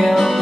you.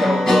Thank you.